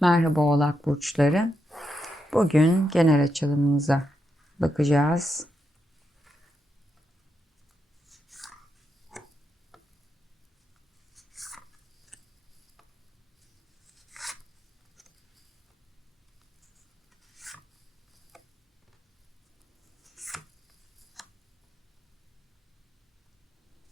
Merhaba Oğlak Burçları. Bugün genel açılımımıza bakacağız.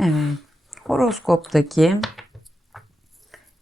Evet. Horoskoptaki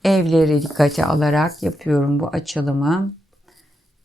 evleri dikkate alarak yapıyorum bu açılımı.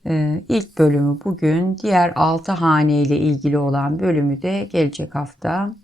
Ee, ilk bölümü bugün, diğer 6 hane ile ilgili olan bölümü de gelecek hafta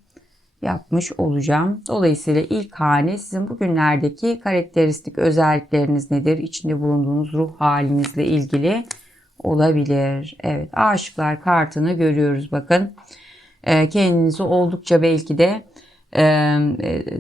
yapmış olacağım. Dolayısıyla ilk hane sizin bugünlerdeki karakteristik özellikleriniz nedir? İçinde bulunduğunuz ruh halinizle ilgili olabilir. Evet, aşıklar kartını görüyoruz bakın. Ee, kendinizi oldukça belki de e,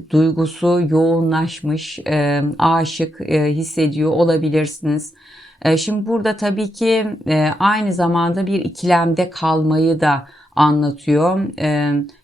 duygusu yoğunlaşmış, e, aşık e, hissediyor olabilirsiniz. E, şimdi burada tabii ki e, aynı zamanda bir ikilemde kalmayı da anlatıyor. E,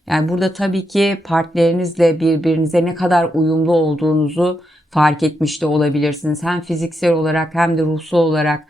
yani burada tabii ki partnerinizle birbirinize ne kadar uyumlu olduğunuzu fark etmiş de olabilirsiniz. Hem fiziksel olarak hem de ruhsal olarak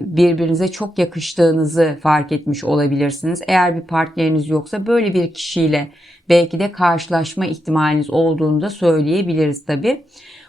birbirinize çok yakıştığınızı fark etmiş olabilirsiniz. Eğer bir partneriniz yoksa böyle bir kişiyle belki de karşılaşma ihtimaliniz olduğunu da söyleyebiliriz tabi.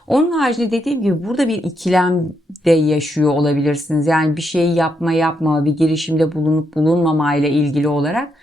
Onun haricinde dediğim gibi burada bir ikilemde yaşıyor olabilirsiniz. Yani bir şeyi yapma yapma, bir girişimde bulunup bulunmama ile ilgili olarak.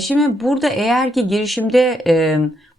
Şimdi burada eğer ki girişimde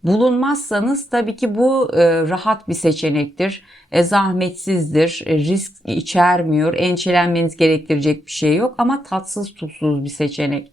bulunmazsanız tabii ki bu e, rahat bir seçenektir. E, zahmetsizdir, e, risk içermiyor, endişelenmeniz gerektirecek bir şey yok ama tatsız tuzsuz bir seçenek.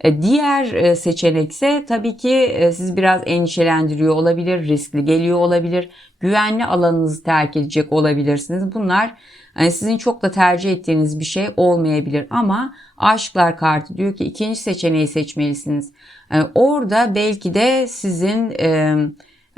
E, diğer e, seçenek tabii ki e, siz biraz endişelendiriyor olabilir, riskli geliyor olabilir, güvenli alanınızı terk edecek olabilirsiniz. Bunlar yani sizin çok da tercih ettiğiniz bir şey olmayabilir ama aşklar kartı diyor ki ikinci seçeneği seçmelisiniz. Yani orada belki de sizin e,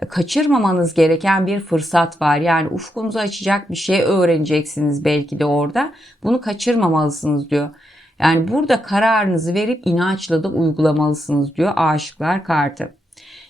kaçırmamanız gereken bir fırsat var. Yani ufkunuzu açacak bir şey öğreneceksiniz belki de orada. Bunu kaçırmamalısınız diyor. Yani burada kararınızı verip inançla da uygulamalısınız diyor aşıklar kartı.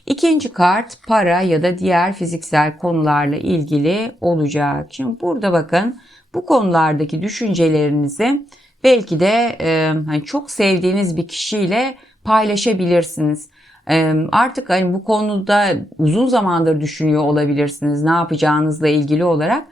İkinci kart para ya da diğer fiziksel konularla ilgili olacak. Şimdi burada bakın bu konulardaki düşüncelerinizi belki de e, hani çok sevdiğiniz bir kişiyle paylaşabilirsiniz. E, artık hani bu konuda uzun zamandır düşünüyor olabilirsiniz ne yapacağınızla ilgili olarak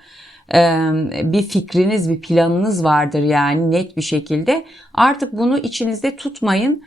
bir fikriniz, bir planınız vardır yani net bir şekilde. Artık bunu içinizde tutmayın.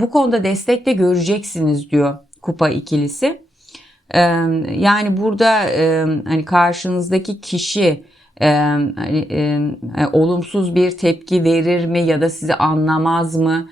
Bu konuda destek de göreceksiniz diyor kupa ikilisi. Yani burada hani karşınızdaki kişi hani, olumsuz bir tepki verir mi ya da sizi anlamaz mı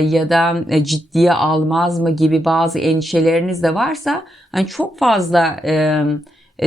ya da ciddiye almaz mı gibi bazı endişeleriniz de varsa hani çok fazla e,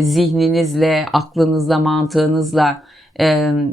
zihninizle, aklınızla, mantığınızla e,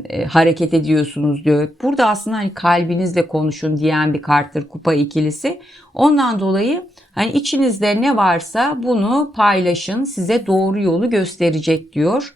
e, hareket ediyorsunuz diyor. Burada aslında hani kalbinizle konuşun diyen bir karttır kupa ikilisi. Ondan dolayı hani içinizde ne varsa bunu paylaşın size doğru yolu gösterecek diyor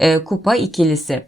e, kupa ikilisi.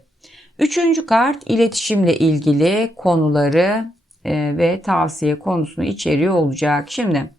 Üçüncü kart iletişimle ilgili konuları e, ve tavsiye konusunu içeriyor olacak. Şimdi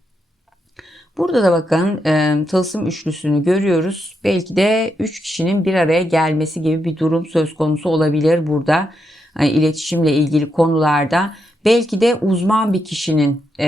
Burada da bakın e, tılsım üçlüsünü görüyoruz. Belki de üç kişinin bir araya gelmesi gibi bir durum söz konusu olabilir burada. Yani iletişimle ilgili konularda belki de uzman bir kişinin e,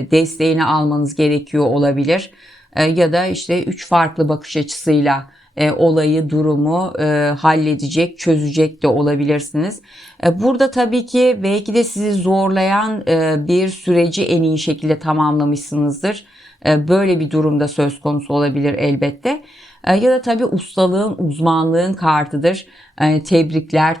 desteğini almanız gerekiyor olabilir. E, ya da işte üç farklı bakış açısıyla e, olayı, durumu e, halledecek, çözecek de olabilirsiniz. E, burada tabii ki belki de sizi zorlayan e, bir süreci en iyi şekilde tamamlamışsınızdır. E, böyle bir durumda söz konusu olabilir elbette. E, ya da tabii ustalığın, uzmanlığın kartıdır. E, tebrikler,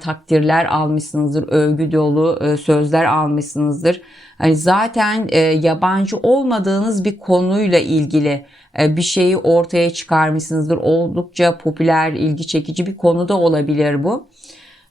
takdirler almışsınızdır. Övgü dolu sözler almışsınızdır. Hani zaten yabancı olmadığınız bir konuyla ilgili bir şeyi ortaya çıkarmışsınızdır. Oldukça popüler, ilgi çekici bir konu da olabilir bu.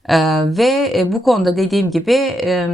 Ee, ve e, bu konuda dediğim gibi e,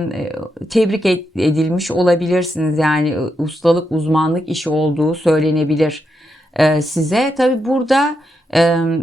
tebrik edilmiş olabilirsiniz. Yani e, ustalık, uzmanlık işi olduğu söylenebilir size. Tabi burada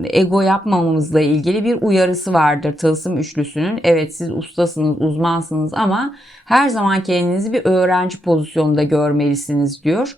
ego yapmamamızla ilgili bir uyarısı vardır tılsım üçlüsünün. Evet siz ustasınız, uzmansınız ama her zaman kendinizi bir öğrenci pozisyonunda görmelisiniz diyor.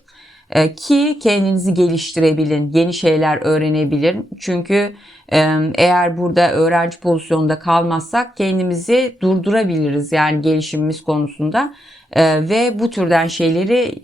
E, ki kendinizi geliştirebilin, yeni şeyler öğrenebilin. Çünkü e, eğer burada öğrenci pozisyonunda kalmazsak kendimizi durdurabiliriz yani gelişimimiz konusunda e, ve bu türden şeyleri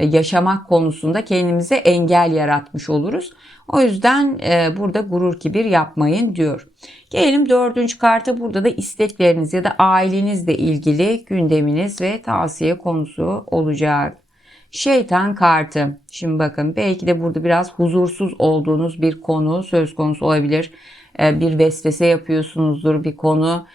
yaşamak konusunda kendimize engel yaratmış oluruz. O yüzden burada gurur kibir yapmayın diyor. Gelelim dördüncü karta burada da istekleriniz ya da ailenizle ilgili gündeminiz ve tavsiye konusu olacak. Şeytan kartı. Şimdi bakın belki de burada biraz huzursuz olduğunuz bir konu söz konusu olabilir. E, bir vesvese yapıyorsunuzdur bir konu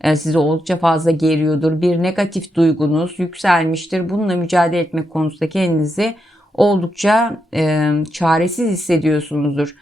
e, sizi oldukça fazla geriyordur. Bir negatif duygunuz yükselmiştir. Bununla mücadele etmek konusunda kendinizi oldukça e, çaresiz hissediyorsunuzdur.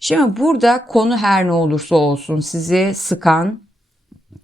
Şimdi burada konu her ne olursa olsun sizi sıkan,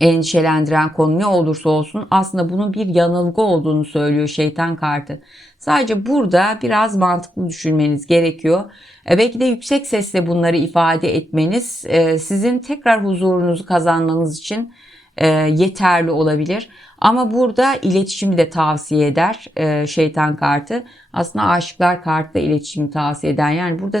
endişelendiren konu ne olursa olsun aslında bunun bir yanılgı olduğunu söylüyor şeytan kartı. Sadece burada biraz mantıklı düşünmeniz gerekiyor. E, belki de yüksek sesle bunları ifade etmeniz e, sizin tekrar huzurunuzu kazanmanız için e, yeterli olabilir. Ama burada iletişimi de tavsiye eder e, şeytan kartı. Aslında aşıklar kartı da iletişimi tavsiye eder. Yani burada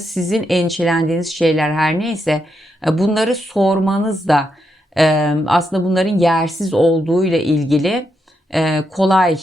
sizin endişelendiğiniz şeyler her neyse e, bunları sormanız da aslında bunların yersiz olduğu ile ilgili kolay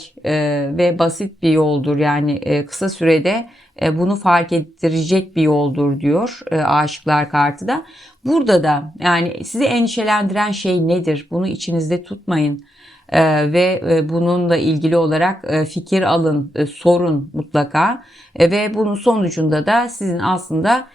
ve basit bir yoldur. Yani kısa sürede bunu fark ettirecek bir yoldur diyor aşıklar kartı da. Burada da yani sizi endişelendiren şey nedir? Bunu içinizde tutmayın. Ee, ve e, bununla ilgili olarak e, fikir alın, e, sorun mutlaka ve bunun sonucunda da sizin aslında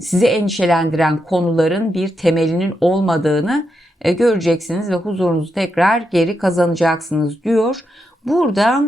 sizi endişelendiren konuların bir temelinin olmadığını göreceksiniz ve huzurunuzu tekrar geri kazanacaksınız diyor. Burada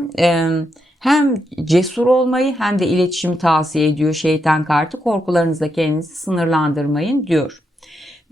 hem cesur olmayı hem de iletişimi tavsiye ediyor şeytan kartı. Korkularınızda kendinizi sınırlandırmayın diyor.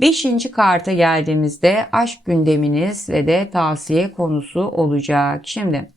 Beşinci karta geldiğimizde aşk gündeminiz ve de tavsiye konusu olacak. Şimdi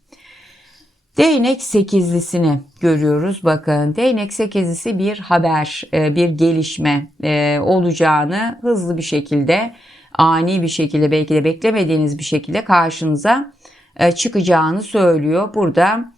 Değnek sekizlisini görüyoruz. Bakın değnek sekizlisi bir haber, e, bir gelişme e, olacağını hızlı bir şekilde, ani bir şekilde belki de beklemediğiniz bir şekilde karşınıza e, çıkacağını söylüyor. Burada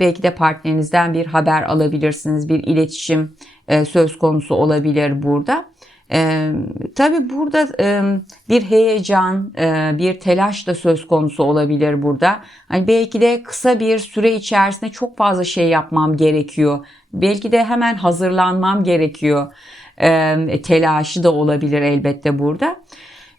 belki de partnerinizden bir haber alabilirsiniz, bir iletişim söz konusu olabilir burada. E, tabii burada e, bir heyecan, e, bir telaş da söz konusu olabilir burada. Hani belki de kısa bir süre içerisinde çok fazla şey yapmam gerekiyor. Belki de hemen hazırlanmam gerekiyor. E, telaşı da olabilir elbette burada.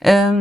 E,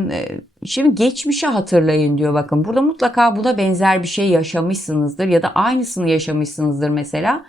şimdi geçmişi hatırlayın diyor bakın. Burada mutlaka buna benzer bir şey yaşamışsınızdır ya da aynısını yaşamışsınızdır mesela.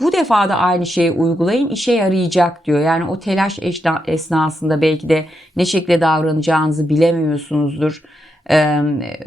Bu defa da aynı şeyi uygulayın işe yarayacak diyor. Yani o telaş esnasında belki de ne şekilde davranacağınızı bilemiyorsunuzdur.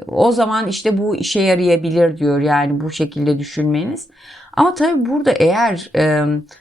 O zaman işte bu işe yarayabilir diyor yani bu şekilde düşünmeniz. Ama tabii burada eğer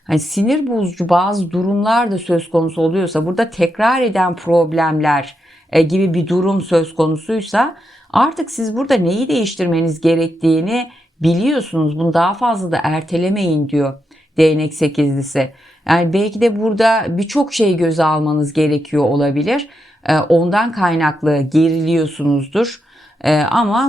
hani sinir bozucu bazı durumlar da söz konusu oluyorsa burada tekrar eden problemler e, gibi bir durum söz konusuysa artık siz burada neyi değiştirmeniz gerektiğini biliyorsunuz bunu daha fazla da ertelemeyin diyor değnek sekizlisi. Yani belki de burada birçok şey göze almanız gerekiyor olabilir. Ee, ondan kaynaklı geriliyorsunuzdur. Ee, ama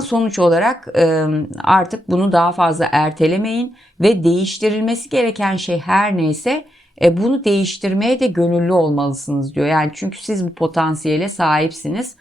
sonuç olarak e, artık bunu daha fazla ertelemeyin ve değiştirilmesi gereken şey her neyse e, bunu değiştirmeye de gönüllü olmalısınız diyor. Yani çünkü siz bu potansiyele sahipsiniz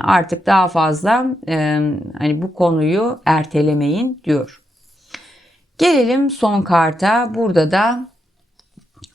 artık daha fazla hani bu konuyu ertelemeyin diyor. Gelelim son karta. Burada da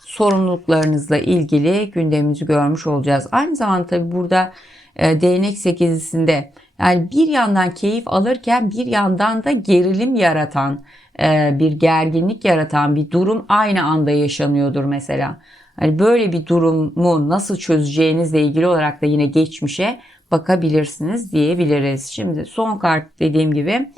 sorumluluklarınızla ilgili gündemimizi görmüş olacağız. Aynı zamanda tabi burada e, değnek sekizisinde yani bir yandan keyif alırken bir yandan da gerilim yaratan e, bir gerginlik yaratan bir durum aynı anda yaşanıyordur mesela. Hani böyle bir durumu nasıl çözeceğinizle ilgili olarak da yine geçmişe bakabilirsiniz diyebiliriz. Şimdi son kart dediğim gibi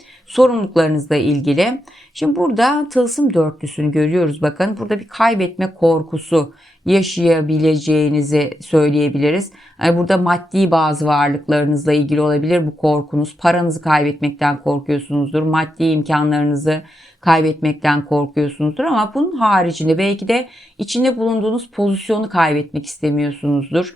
sorumluluklarınızla ilgili. Şimdi burada tılsım dörtlüsünü görüyoruz. Bakın burada bir kaybetme korkusu yaşayabileceğinizi söyleyebiliriz. Yani burada maddi bazı varlıklarınızla ilgili olabilir bu korkunuz. Paranızı kaybetmekten korkuyorsunuzdur. Maddi imkanlarınızı kaybetmekten korkuyorsunuzdur ama bunun haricinde belki de içinde bulunduğunuz pozisyonu kaybetmek istemiyorsunuzdur.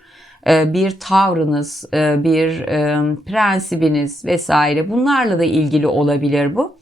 E, bir tavrınız, e, bir e, prensibiniz vesaire bunlarla da ilgili olabilir bu.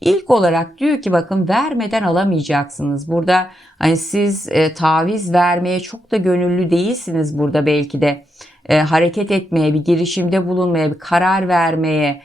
İlk olarak diyor ki bakın vermeden alamayacaksınız. Burada hani siz e, taviz vermeye çok da gönüllü değilsiniz burada belki de. E, hareket etmeye, bir girişimde bulunmaya, bir karar vermeye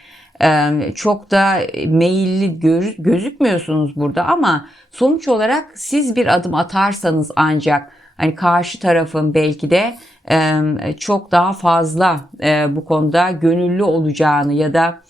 çok da meyilli göz, gözükmüyorsunuz burada ama sonuç olarak siz bir adım atarsanız ancak hani karşı tarafın belki de çok daha fazla e, bu konuda gönüllü olacağını ya da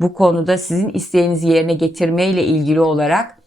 bu konuda sizin isteğinizi yerine getirmeyle ilgili olarak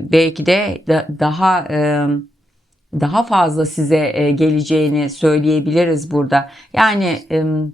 belki de da, daha daha fazla size e, geleceğini söyleyebiliriz burada. Yani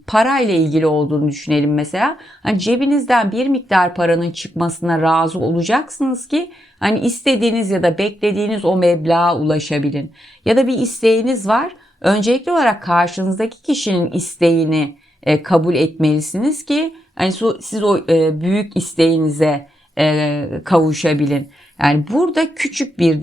parayla ilgili olduğunu düşünelim mesela. Hani cebinizden bir miktar paranın çıkmasına razı olacaksınız ki hani istediğiniz ya da beklediğiniz o meblağa ulaşabilin. Ya da bir isteğiniz var. Öncelikli olarak karşınızdaki kişinin isteğini e, kabul etmelisiniz ki hani siz o e, büyük isteğinize e, kavuşabilin. Yani burada küçük bir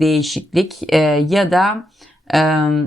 değişiklik e, ya da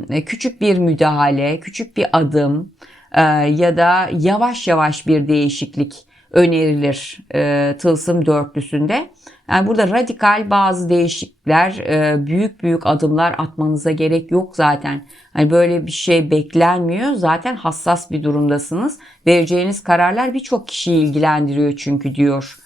e, küçük bir müdahale, küçük bir adım e, ya da yavaş yavaş bir değişiklik önerilir e, tılsım dörtlüsünde. Yani burada radikal bazı değişiklikler, e, büyük büyük adımlar atmanıza gerek yok zaten. Hani böyle bir şey beklenmiyor. Zaten hassas bir durumdasınız. Vereceğiniz kararlar birçok kişiyi ilgilendiriyor çünkü diyor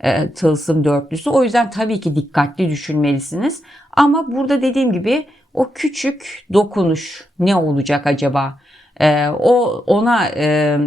e, tılsım dörtlüsü. O yüzden tabii ki dikkatli düşünmelisiniz. Ama burada dediğim gibi o küçük dokunuş ne olacak acaba? E, o ona e,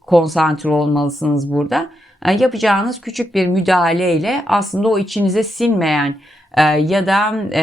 konsantre olmalısınız burada. E, yapacağınız küçük bir müdahaleyle aslında o içinize sinmeyen e, ya da e,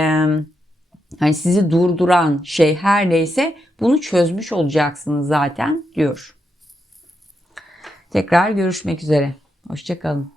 hani sizi durduran şey her neyse bunu çözmüş olacaksınız zaten diyor. Tekrar görüşmek üzere. Hoşçakalın.